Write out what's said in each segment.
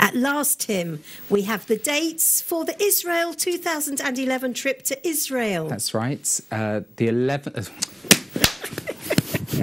At last, Tim, we have the dates for the Israel 2011 trip to Israel. That's right. Uh, the 11th.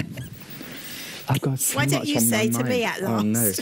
I've got so Why don't you say to me mind. at Oh no!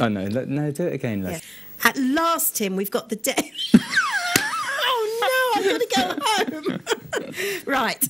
oh no! No, do it again, Les. Yes. At last, Tim, we've got the date. oh no, I'm going to go home. right,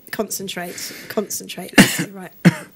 concentrate, concentrate. right.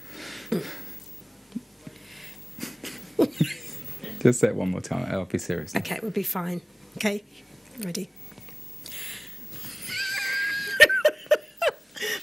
Just say it one more time. I'll be serious. now. Okay, we'll be fine. Okay, ready.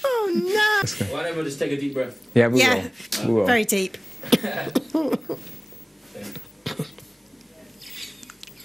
oh no! Why don't we just take a deep breath? Yeah, we Yeah, will. We will. very deep.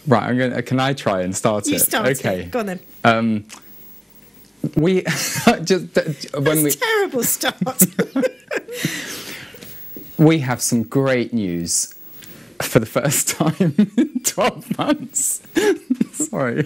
Right. I'm gonna. Can I try and start You it? start Okay. it. Go on then. Um, we just when we That's a terrible start. we have some great news for the first time in 12 months. Sorry.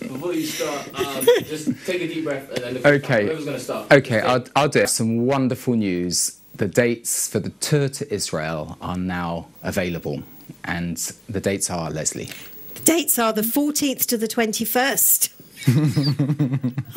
Before you start, um, just take a deep breath and then look Okay. Whoever's going to start. Okay, I'll, I'll do it. Some wonderful news. The dates for the tour to Israel are now available. And the dates are, Leslie. the dates are the 14th to the 21st.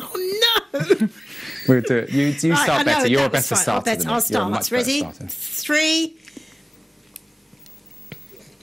oh no! We'll do it. You, you Right, start know, better. You're a that's better fine. I'll starter. bet- than I'll me. You're a start. much better Ready? starter. Three.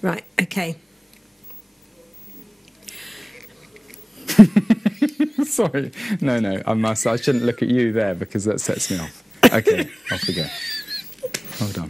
Right. Okay. Sorry. No, no. I must. I shouldn't look at you there because that sets me off. Okay, off we go. Hold on.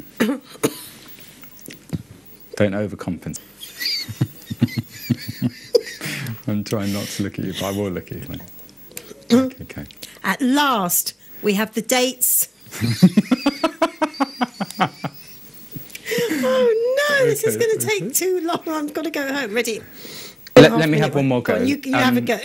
Don't overcompensate. I'm trying not to look at you, but I will look at you. Okay, okay. At last, we have the dates. oh! This is going to take too long. I'm going to go home. Ready? Let, let me have one more go. on, You, you have a Um, go.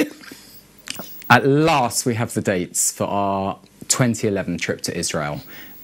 At last, we have the dates for our 2011 trip to Israel.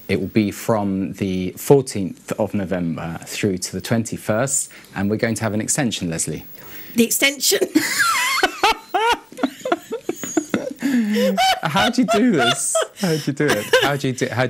It will be from the 14th of November through to the 21st, and we're going to have an extension, Leslie. The extension. How do you do this? How do you do it? How do you do? How do